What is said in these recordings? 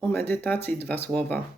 O medytacji dwa słowa.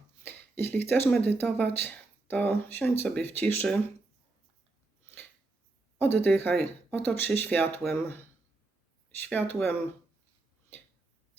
Jeśli chcesz medytować, to siądź sobie w ciszy, oddychaj, otocz się światłem, światłem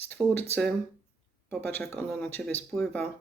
Stwórcy. Popatrz, jak ono na ciebie spływa.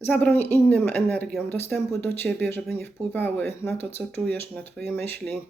Zabroń innym energiom dostępu do ciebie, żeby nie wpływały na to, co czujesz, na twoje myśli.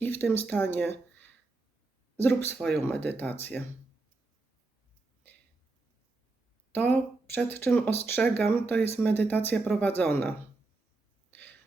I w tym stanie zrób swoją medytację. To, przed czym ostrzegam, to jest medytacja prowadzona.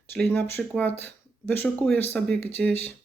Czyli na przykład wyszukujesz sobie gdzieś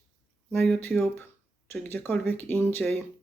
na YouTube czy gdziekolwiek indziej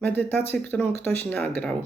medytację, którą ktoś nagrał.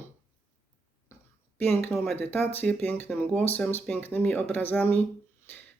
Piękną medytację, pięknym głosem, z pięknymi obrazami,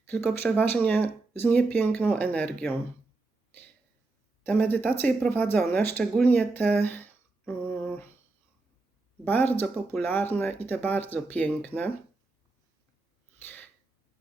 tylko przeważnie z niepiękną energią. Te medytacje prowadzone, szczególnie te mm, bardzo popularne i te bardzo piękne,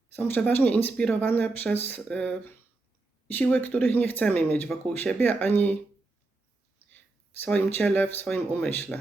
są przeważnie inspirowane przez y, siły, których nie chcemy mieć wokół siebie ani w swoim ciele, w swoim umyśle.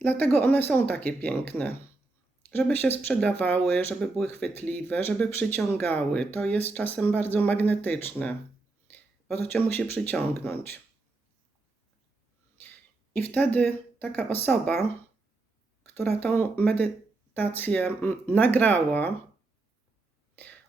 Dlatego one są takie piękne. Żeby się sprzedawały, żeby były chwytliwe, żeby przyciągały. To jest czasem bardzo magnetyczne, bo to cię musi przyciągnąć. I wtedy taka osoba, która tą medytację mm, nagrała,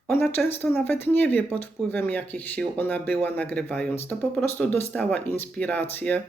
ona często nawet nie wie pod wpływem jakich sił ona była nagrywając. To po prostu dostała inspirację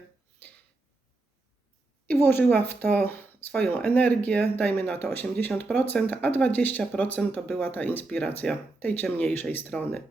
i włożyła w to swoją energię, dajmy na to 80%, a 20% to była ta inspiracja tej ciemniejszej strony.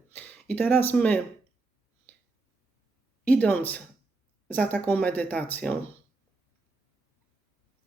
I teraz my, idąc za taką medytacją,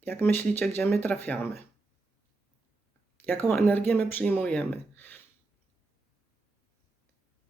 jak myślicie, gdzie my trafiamy? Jaką energię my przyjmujemy?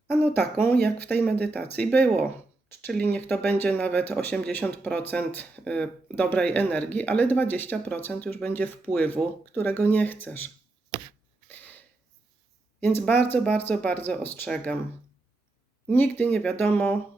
Ano taką, jak w tej medytacji było. Czyli niech to będzie nawet 80% y, dobrej energii, ale 20% już będzie wpływu, którego nie chcesz. Więc bardzo, bardzo, bardzo ostrzegam. Nigdy nie wiadomo,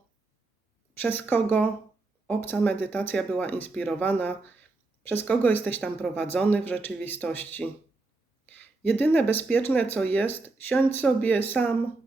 przez kogo obca medytacja była inspirowana, przez kogo jesteś tam prowadzony w rzeczywistości. Jedyne bezpieczne, co jest, siądź sobie sam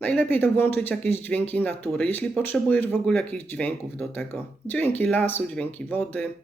Najlepiej to włączyć jakieś dźwięki natury, jeśli potrzebujesz w ogóle jakichś dźwięków do tego. Dźwięki lasu, dźwięki wody.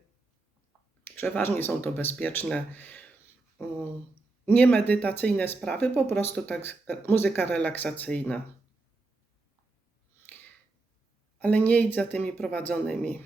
Przeważnie są to bezpieczne, mm, niemedytacyjne sprawy, po prostu tak muzyka relaksacyjna. Ale nie idź za tymi prowadzonymi,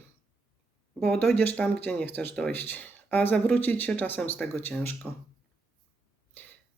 bo dojdziesz tam, gdzie nie chcesz dojść, a zawrócić się czasem z tego ciężko.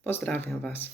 Pozdrawiam Was.